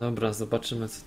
Dobra, zobaczymy co...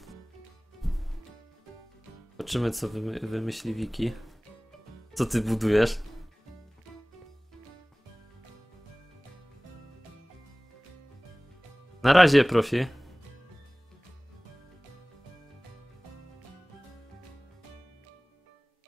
Zobaczymy co wymy wymyśli Wiki. Co ty budujesz? Na razie, profi.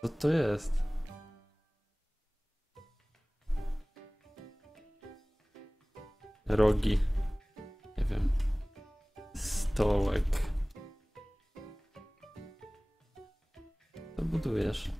Co to jest? Rogi. Stołek. Co budujesz?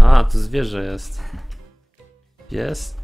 A, tu zwierzę jest. Pies?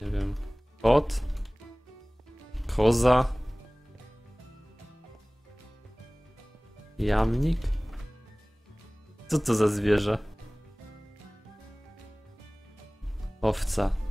Nie wiem. Kot? Koza? Jamnik? Co to za zwierzę? Owca.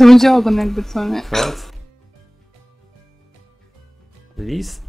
To będzie ogon jakby co, nie? Kot? Lis?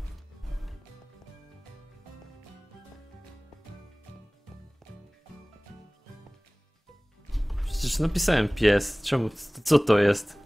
Przecież napisałem pies. Czemu? Co to jest?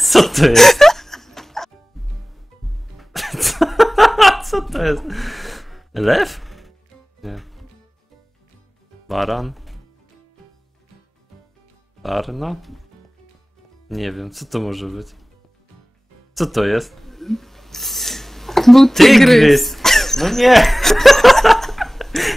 Co to jest? Co, to jest? Lew? Nie. Baran? Sarna? Nie wiem, co to może być? Co to jest? Był tygrys. No nie!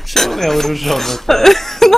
Czemu miał różowe?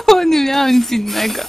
No nie miałem nic innego.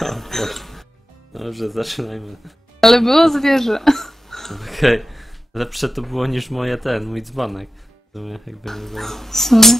O Boże. Dobrze, zaczynajmy. Ale było zwierzę. Okej. Lepsze to było niż moje ten, mój dzbanek. W sumie jakby nie było. W sumie.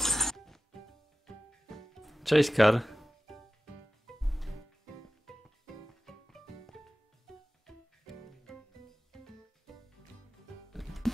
Cześć Kar.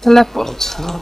Teleport. No.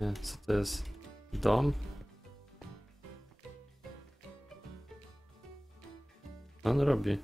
Nie, co to jest? Dom? Co on robi?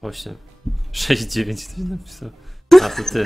8. 6, 9 ktoś napisał. A, to ty.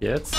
Jedz?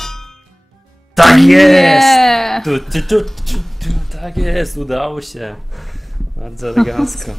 Tak jest! Tu, tu, tu, tu, tu, tak jest, udało się. Bardzo elegancko.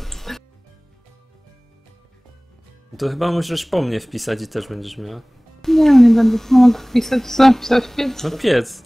To chyba możesz po mnie wpisać i też będziesz miał. Nie, nie będę mogę wpisać. Co piec? No piec.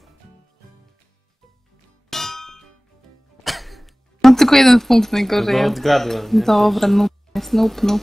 Mam tylko jeden punkt No najgorzej. bo odgadłem. Nie? Dobra, noob jest, noob, noob.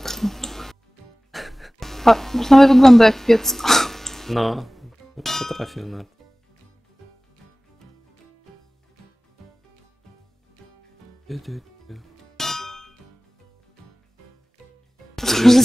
A, już nawet wygląda jak piec. No, potrafię na. Już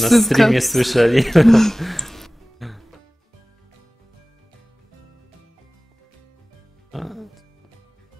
na streamie słyszeli.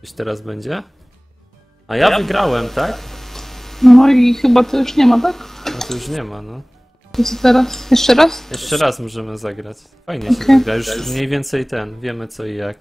Coś teraz będzie? A ja wygrałem, tak? No i chyba to już nie ma, tak? No to już nie ma, no. To co teraz? Jeszcze raz? Jeszcze raz możemy zagrać. Fajnie się Okej. wygra, już mniej więcej ten, wiemy co i jak.